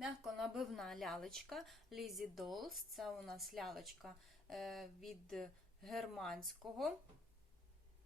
Мягко набивна лялечка Lizzy Dolls. Це у нас лялечка е, від германського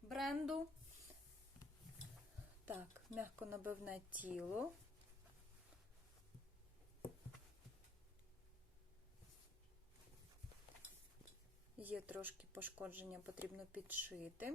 бренду. Так, мягко набивне тіло. Є трошки пошкодження, потрібно підшити.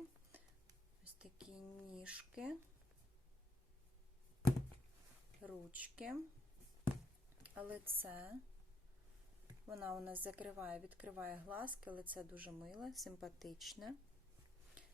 Ось такі ніжки, ручки, лице. Вона у нас закриває, відкриває глазки, лице дуже миле, симпатичне.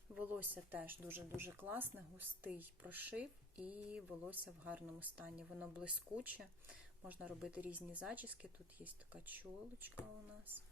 Волосся теж дуже-дуже класне, густий прошив і волосся в гарному стані. Воно блискуче, можна робити різні зачіски. Тут є така чолочка у нас.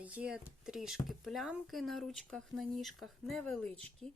Є трішки плямки на ручках, на ніжках, невеличкі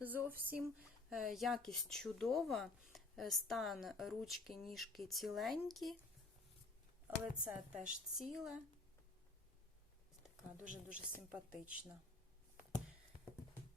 зовсім. Е, Якість чудова, Е, стан ручки, ніжки ціленькі, але це теж ціле. Така дуже-дуже симпатична.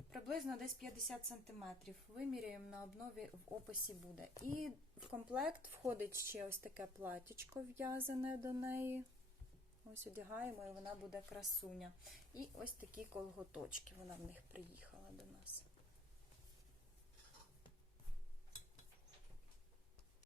Приблизно десь 50 см. Виміряємо на обнові в описі буде. І в комплект входить ще ось таке платічко в'язане до неї. Ось одягаємо, і вона буде красуня. І ось такі колготочки. Вона в них приїхала до нас.